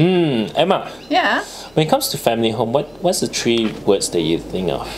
Mm, Emma, Yeah. when it comes to family home, what, what's the three words that you think of?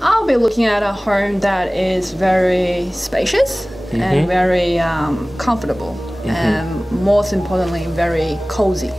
I'll be looking at a home that is very spacious and very um, comfortable, and most importantly, very cozy.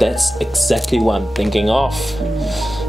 That's exactly what I'm thinking of.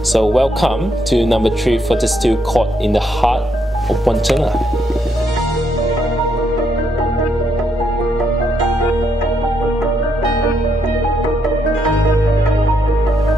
So, welcome to number three Fortescue Court in the heart of Wantirna.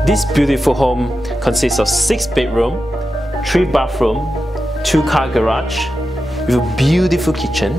This beautiful home consists of six bedroom, three bathroom, two car garage, with a beautiful kitchen.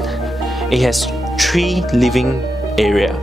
It has three living area,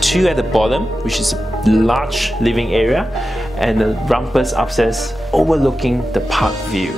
two at the bottom, which is a large living area, and the rumpus upstairs overlooking the park view.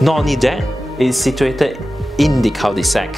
Not only that, it is situated in the cul-de-sac,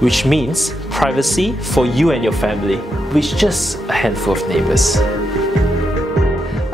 which means privacy for you and your family, with just a handful of neighbors.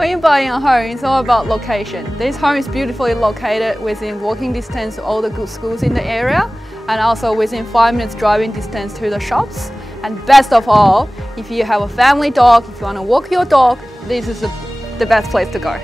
When you're buying a home, it's all about location. This home is beautifully located within walking distance to all the good schools in the area and also within five minutes driving distance to the shops. And best of all, if you have a family dog, if you want to walk your dog, this is the, best place to go.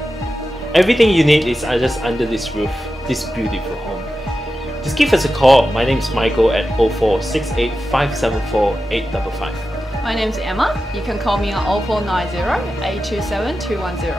Everything you need is just under this roof, this beautiful home. Just give us a call. My name is Michael at 0468 574 855. My name's Emma. You can call me on 0490 827 210.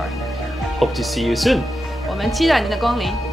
Hope to see you soon. 我们期待您的光临。